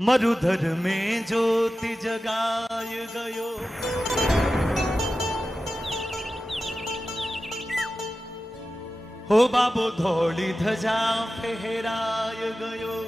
मरुधर में ज्योति जगाय गयो। हो बाबू धोली धजा फहराय गयो।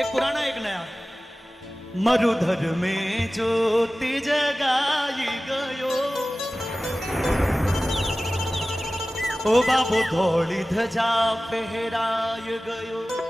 एक पुराना, एक नया। मरुधर में ज्योति जगाई गयो। ओ बाबू धोली धजा फहराय गयो।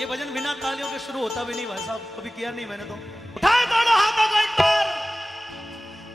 ये भजन बिना तालियों के शुरू होता भी नहीं भाई साहब। कभी किया नहीं मैंने तो। उठाए दोनों हाथों को एक बार।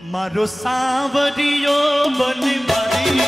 मारो सांवरियो बन मारी।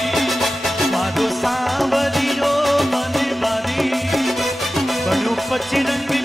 मारो सांवरियो बन मारी। बनो पचरंग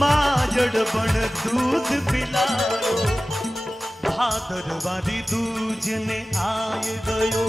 माजड़ दूध दूज ने आय गयो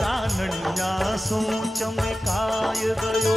चानणिया सो चमकाय गयो।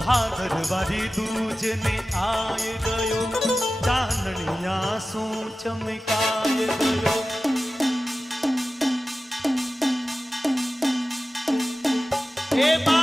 भादरवारी दूज ने आय गयो सो चमकाय गयो। ए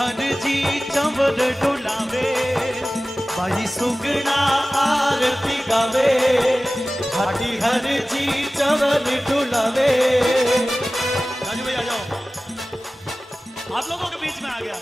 हर जी चंवर डुलावे बाई सुगना आरती गावे। हाटी हर जी चवन डुलावे। राजू भाई आ जाओ। आप लोगों के बीच में आ गया।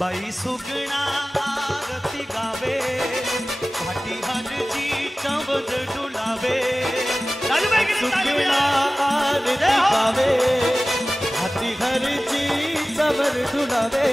भाई सुगना आरती गावे भाटी हर जी चंवर डुलावे। राजू भाई बजाओ। आरती गावे हाटी हर जी चवन डुलावे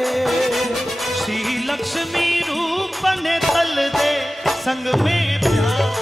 श्री लक्ष्मी रूप ने तल दे, संग में प्यार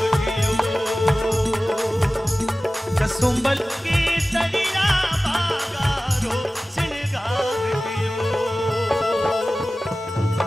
की तरिया बागारो, सिंगार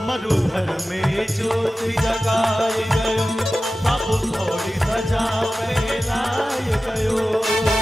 मरुधर में ज्योति जगाए गयो, बाबू थोड़ी सजा फैलाए गयो।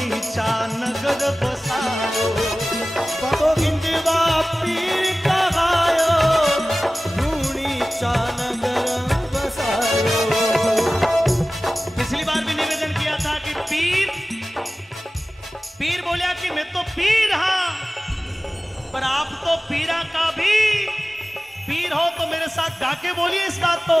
तो मेरे साथ गा के बोलिए इस बात को।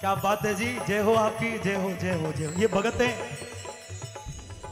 क्या बात है जी? जय हो आपकी जय हो जय हो जय हो। ये भगत है।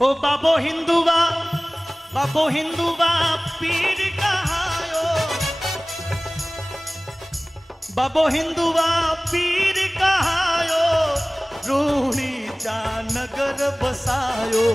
ओ बाबो हिंदुवा बाबो हिंदुवा पीर कहायो बाबो हिंदुवा पीर कहायो रूणी चा नगर बसायो।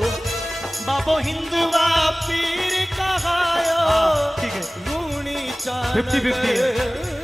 बाबो हिंदुवा पीर कहायो ठीक है। रूणी 50-50 चानगर बसायो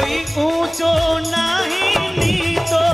कोई ऊंचो नहीं नीचो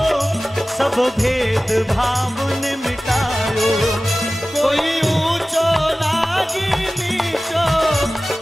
सब भेद भाव ने मिटायो कोई ऊंचो लागी नीचो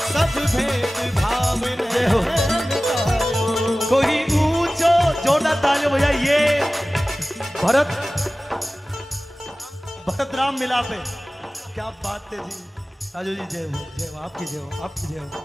सब भेद भाव ने कोई ऊंचो जोड़ा तालियों भैया ये भरत भरत राम मिलाप। क्या बात है जी। राजू जी जय हो जय हो आपकी जय हो आपकी जय हो।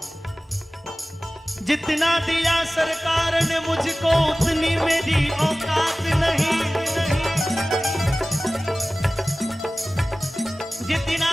जितना दिया सरकार ने मुझको, उतनी मेरी औकात नहीं। जितना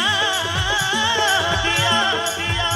दिया दिया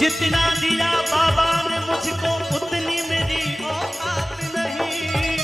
जितना दिया बाबा ने मुझको, उतनी मेरी औकात नहीं।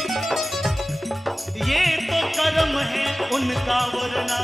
ये तो कर्म है उनका वरना,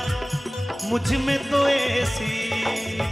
मुझमें तो ऐसी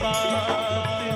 बात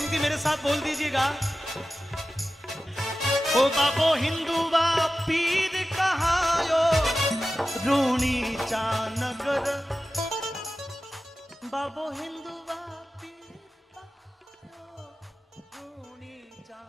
पंक्ति मेरे साथ बोल दीजिएगा। ओ बाबो हिंदुवा पीर कहायो, रूणी चा नगर बाबो रूणी चा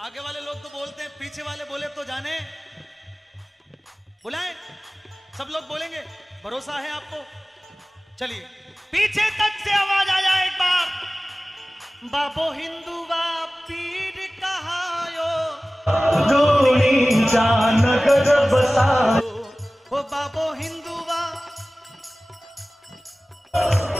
आगे वाले लोग तो बोलते हैं, पीछे वाले बोले तो जाने। बुलाए। सब लोग बोलेंगे, भरोसा है आपको? चलिए। पीछे तक से आवाज़ आ जाए एक बार। बाबो हिंदुवा पीर कहायो। जोड़ी नगर बसायो। ओ बाबो हिंदुवा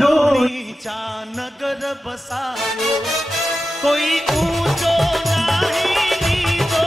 जोड़ी नगर बसायो। कोई ऊंचो नहीं नीचो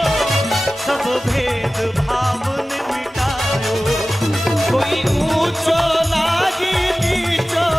सब भेद भाव ने मिटायो। कोई ऊंचो लागी नीचो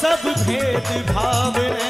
सब भेद भाव ने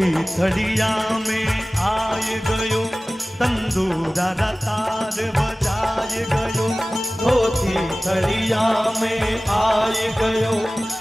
थड़िया में आय गयो, तंदूरा तार बजाय गयो। धोती थड़िया में आय गयो,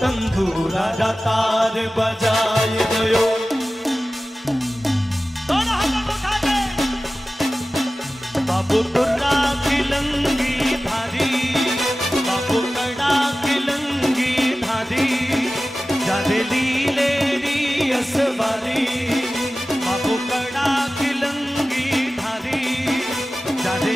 तंदूरा तार बजाय गयो।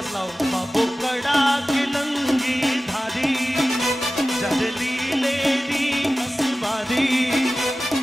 मेरे लाओ बाबू कड़ा की लंगी धारी जदली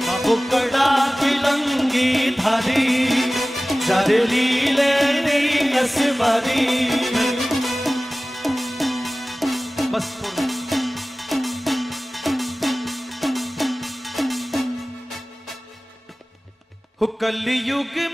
बाबू कड़ा धारी जदली लेडी बस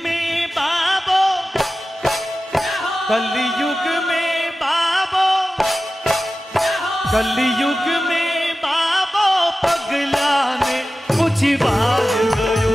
में बाबो कलयुग में बाबो पगला ने कुछ बार गयो।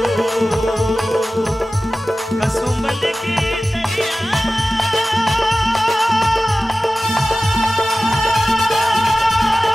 कसुंबल की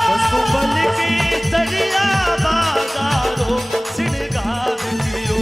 कसुंबल की दरिया बाजारो सिणगार दियो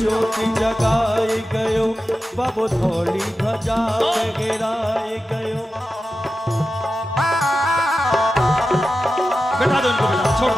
ज्योति जगाए गयो बाबू थोड़ी ध्वजा गिराए गयो।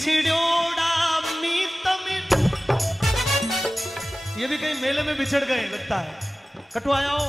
बिछड़ोड़ा मीत मिल ये भी कहीं मेले में बिछड़ गए लगता है। कटु आया हो?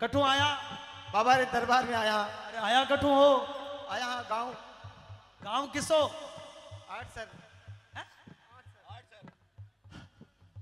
कटु आया? बाबा रे दरबार में आया। अरे आया कटु हो? आया हाँ गाँव। गाँव किसो? आठ सर।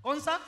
कौन सा?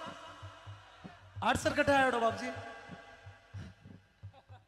आठ सर कटा आया बाप जी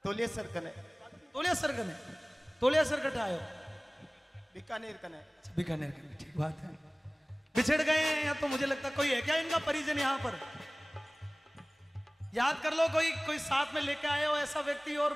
तोलिए सर कने। तोलिया सर कने? तोलिया सर कटा आयो? बीकानेर कने। बीकानेर कने ठीक बात है। बिछड़ गए हैं या तो मुझे लगता कोई है क्या इनका परिजन यहाँ पर? याद कर लो, कोई कोई साथ में लेके आए हो ऐसा व्यक्ति और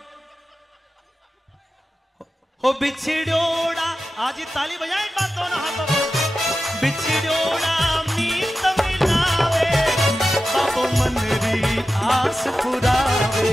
हो बिछड़ोड़ा, आज ही ताली बजाए एक बात दोनों हाथों पर बिछड़ोड़ा मीत मिलावे बाबो मनरी आस पुरावे।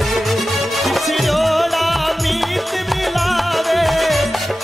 बिछड़ोड़ा मीत मिलावे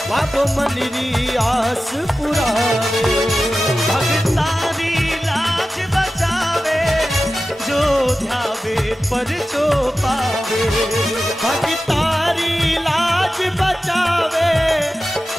बाबो मनरी आस पर जो पावे भगतारी लाज बचावे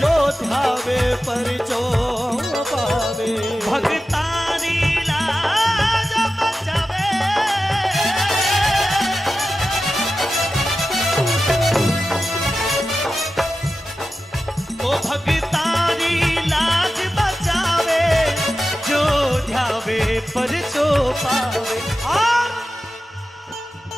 जो धावे पर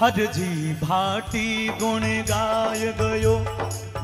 हर जी भाटी गुण गाय गयो।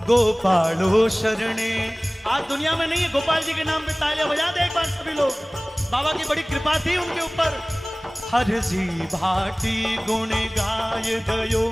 गोपालो शरणे। आज दुनिया में नहीं है गोपाल जी के नाम पे तालियाँ बजा दे एक बार सभी लोग। बाबा की बड़ी कृपा थी उनके ऊपर। हर जी भाटी गुण गाय गयो।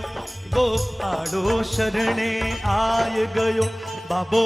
गोपालो शरणे आय गयो। बाबो।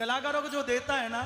कलाकारों को जो देता है ना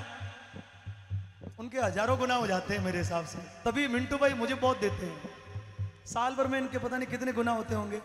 उनके हज़ारों गुना हो जाते हैं मेरे हिसाब से। तभी मिंटू भाई मुझे बहुत देते हैं। साल भर में इनके पता नहीं कितने गुना होते होंगे।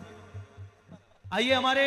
आइए हमारे,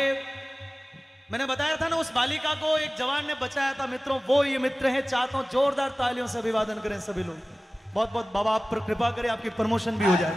मैंने बताया था ना उस बालिका को एक जवान ने बचाया था, मित्रों, वो ये मित्र है, चाहता हूँ जोरदार तालियों से अभिवादन करें सभी लोग। बहुत बहुत बाबा, आप पर कृपा करें, आपकी प्रमोशन भी हो जाए।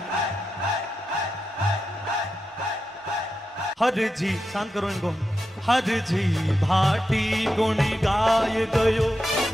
हर जी शांत करो इनको। हर जी भाटी गुण गाय गयो,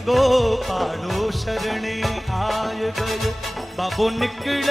गोपालो शरणे आय गयो। बाबू निकल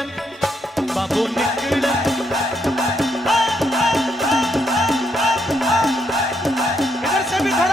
बाबू निकल। इधर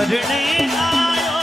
शरणे आयो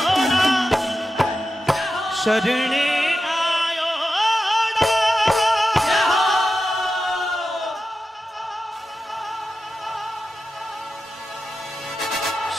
शरणे आयो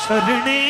शरणे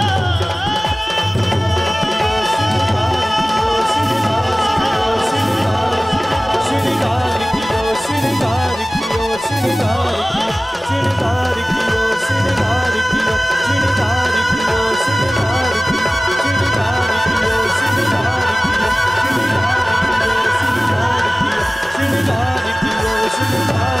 Bye.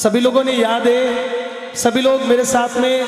सभी लोगों ने याद है, सभी लोग मेरे साथ में,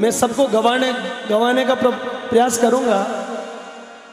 मैं सबको गवाने गवाने का प्रयास करूँगा।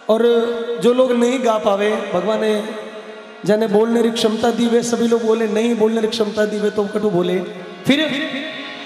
और जो लोग नहीं गा पावे, भगवान ने, जाने बोलने की क्षमता दी वे, सभी लोग बोले, नहीं बोलने की क्षमता दी वे तो कटु बोले। फिर,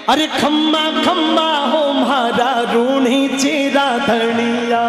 अरे खम्मा खम्मा हो मारा रूणी चेरा धनिया।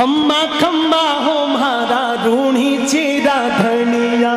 खम्मा खम्मा हो मारा रूणी चेरा धनिया।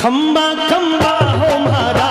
खम्बा खम्बा हो मारा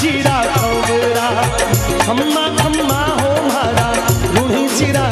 जीरा खम्मा खम्मा हो मारा रूढ़ी जीरा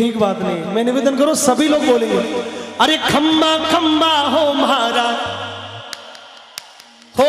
ठीक बात नहीं। मैं निवेदन करूँ, सभी लोग बोलेंगे, अरे खम्मा खम्मा हो मारा हो,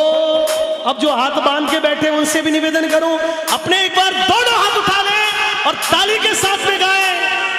अब जो हाथ बाँध के बैठे उनसे भी निवेदन करूँ, अपने एक बार दोनों हाथ उठा ले और ताली के साथ में गाए।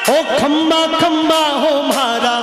हो, खम्मा खम्मा हो मारा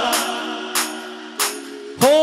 हो,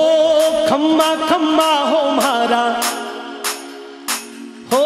खम्मा खम्मा हो मारा हो,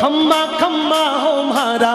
खम्मा खम्मा हो मारा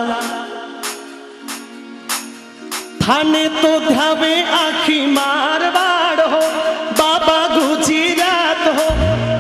थाने तो ध्यावे आखी मारवाड़ हो बाबा गुजरात हो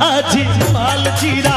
अजित माल जीरा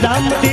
छोटा राम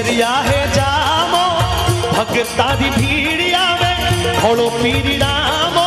केसरिया है जामो भगतारी भीड़िया में थोड़ो पीरी रामो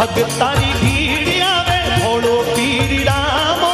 भगतारी भीड़िया में थोड़ो पीरी रामो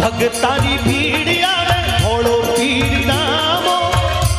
भगतारी भीड़िया में थोड़ो पीरी रामो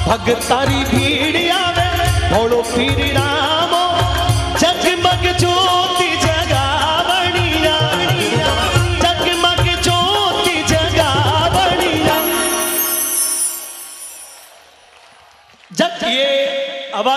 भगतारी भीड़िया में थोड़ो पीरी रामो।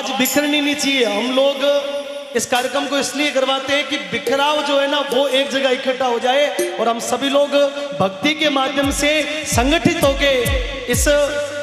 आवाज़ बिखरनी नहीं चाहिए। हम लोग इस कार्यक्रम को इसलिए करवाते हैं कि बिखराव जो है ना, वो एक जगह इकट्ठा हो जाए और हम सभी लोग भक्ति के माध्यम से संगठित होके इस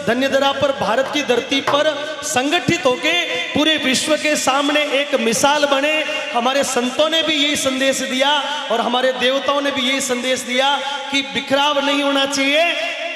धन्यधरा पर, भारत की धरती पर संगठित होके पूरे विश्व के सामने एक मिसाल बने। हमारे संतों ने भी यही संदेश दिया और हमारे देवताओं ने भी यही संदेश दिया कि बिखराव नहीं होना चाहिए,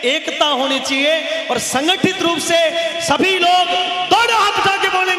एकता होनी चाहिए और संगठित रूप से सभी लोग दोनों हाथ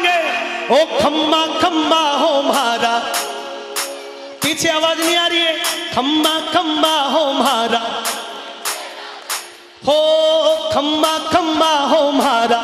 बोलेंगे ओ खम्मा खम्मा हो मारा पीछे आवाज़ नहीं आ रही है। खम्मा खम्मा हो मारा हो खम्मा खम्मा हो मारा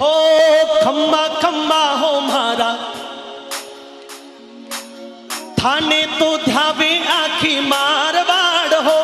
हो खम्मा खम्मा हो मारा थाने तो ध्यावे आखी मारवाड़ हो।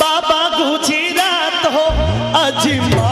बाबा गुजरात हो। कवेरा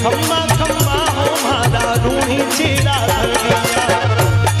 खम्मा खम्मा हो रूणी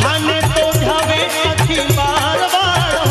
थाने तो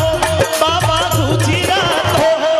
हो बाबा गुजरात हो।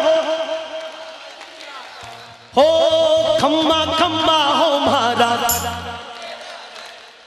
हो खम्मा खम्मा हो मारा।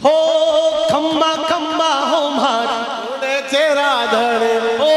हो खम्मा खम्मा हो मारा। चेरा धड़े। हो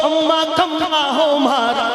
खम्मा खम्मा हो मारा।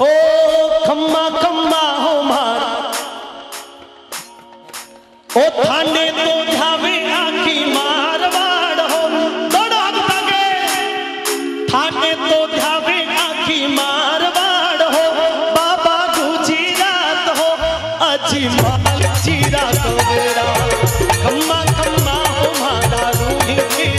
हो खम्मा खम्मा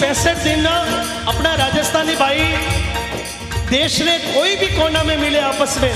पैंसठ दिन अपना राजस्थानी भाई देश में कोई भी कोना में मिले आपस में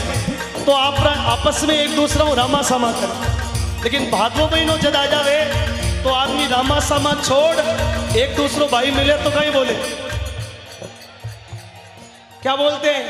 तो आप आपस में एक दूसरा रामा सामा कर। लेकिन भादवो महीनों जद आ जावे तो आदमी रामा सामा छोड़, एक दूसरो भाई मिले तो कहीं बोले। क्या बोलते हैं?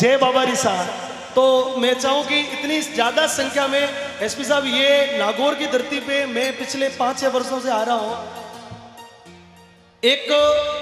जय बाबा रिसा। तो मैं चाहूँ कि इतनी ज़्यादा संख्या में एसपी साहब, ये नागौर की धरती पे मैं पिछले पाँच छह वर्षों से आ रहा हूँ। एक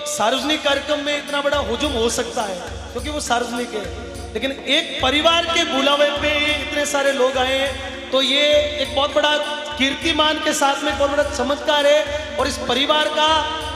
सार्वजनिक कार्यक्रम में इतना बड़ा हुजुम हो सकता है, क्योंकि वो सार्वजनिक है। लेकिन एक परिवार के बुलावे पे इतने सारे लोग आए हैं तो ये एक बहुत बड़ा कीर्तिमान के साथ में बहुत बड़ा चमत्कार है और इस परिवार का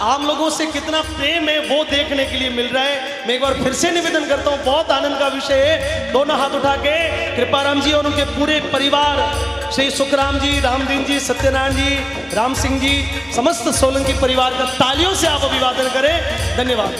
आम लोगों से कितना प्रेम है वो देखने के लिए मिल रहा है। मैं एक बार फिर से निवेदन करता हूँ, बहुत आनंद का विषय है। दोनों हाथ उठा के कृपाराम जी और उनके पूरे परिवार, श्री सुखराम जी, रामदीन जी, सत्यनारायण जी, राम सिंह जी, समस्त सोलंकी परिवार का तालियों से आप अभिवादन करें। धन्यवाद।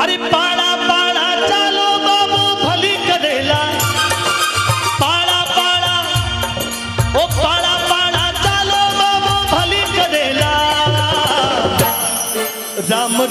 अरे पाड़ा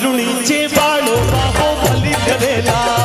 ऋणीचे बाळो बाहो बलि करेला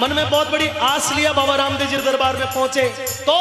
मन में बहुत बड़ी आस लिया बाबा रामदेव जी दरबार में पहुँचे। तो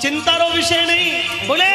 चिंता रो विषय नहीं, बोले,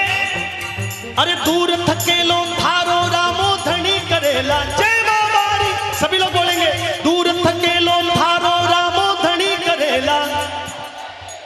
अरे दूर थकेलो थारो रामो धनी करेला जय बाबारी। सभी लोग बोलेंगे, दूर थकेलो थारो रामो धनी करेला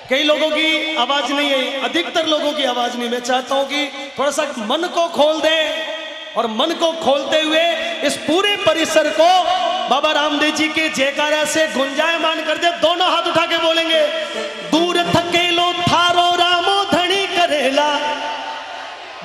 कई लोगों की आवाज़ नहीं है अधिकतर लोगों की आवाज़ नहीं। मैं चाहता हूँ कि थोड़ा सा मन को खोल दे और मन को खोलते हुए इस पूरे परिसर को बाबा रामदेव जी के जयकारा से गुंजायमान कर दे, दोनों हाथ उठा के बोलेंगे, दूर थके थकेलो थारो रामो धनी करेला,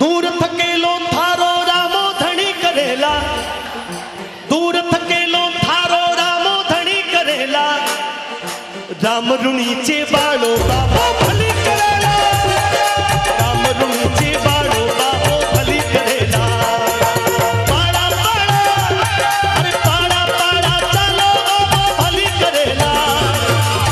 दूर थकेलो थारो रामो धनी करेला, दूर थकेलो थारो रामो धनी करेला, राम ऋणीचे बाळो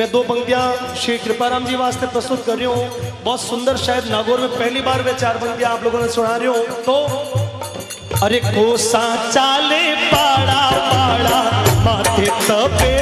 मैं दो पंक्तियाँ श्री कृपाराम जी वास्ते प्रस्तुत कर रही हूँ। बहुत सुंदर शायद नागौर में पहली बार मैं चार पंक्तियाँ आप लोगों ने सुना रही हूँ। तो अरे कोसा चाले पाड़ा पाड़ा, माथे तपे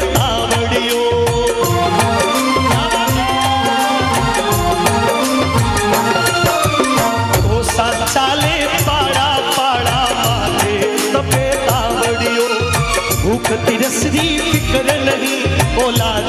फ़िक्र नहीं, बोला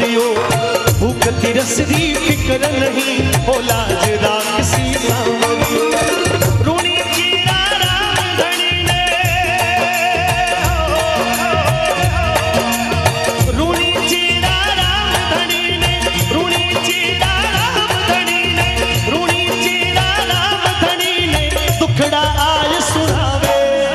दियो भूख तिरसरी फ़िक्र नहीं हो लाज रा किसी काम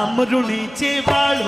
రామురుణిచేవాడు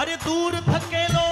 अरे दूर थके लो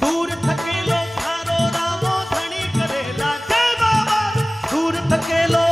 दूर थके लो थारो रामो धनी करे जय बाबा। दूर थके लो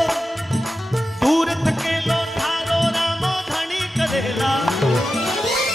दूर थके लो थारो रामो धनी करेला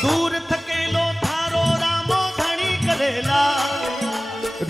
दूर थके लो थारो रामो धनी करेला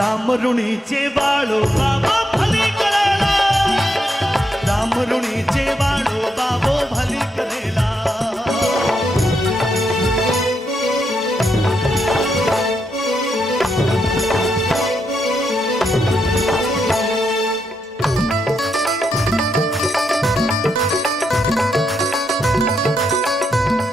राम ऋणी जे बालो बाबा।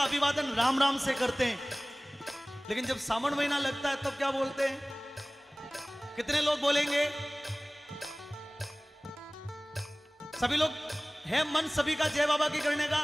का अभिवादन राम राम से करते हैं। लेकिन जब सावन महीना लगता है, तब क्या बोलते हैं? कितने लोग बोलेंगे? सभी लोग, है मन सभी का जय बाबा की करने का?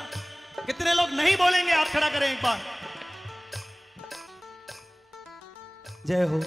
कितने लोग नहीं बोलेंगे? आप खड़ा करें एक बार। जय हो।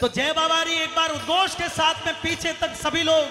तो जय बाबा री एक बार उद्घोष के साथ में पीछे तक सभी लोग।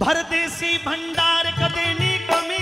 भर देसी भंडार कदेनी कमी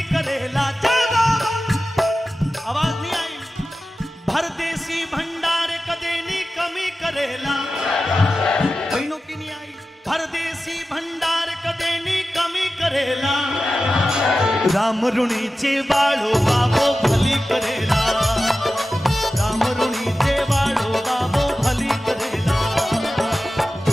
राम ऋणी चे बाळो बाबो भली करे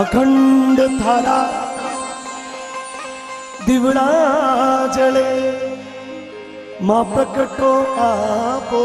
अखंड थारा दिवड़ा जले माँ प्रकटो आपो।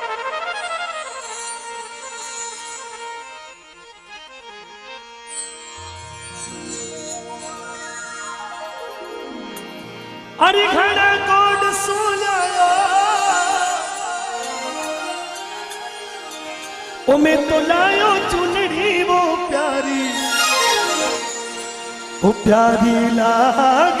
प्यारी लाग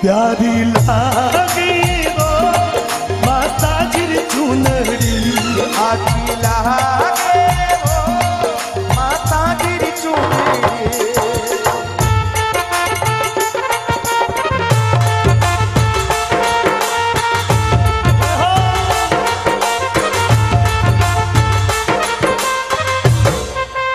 प्यारी लागी वो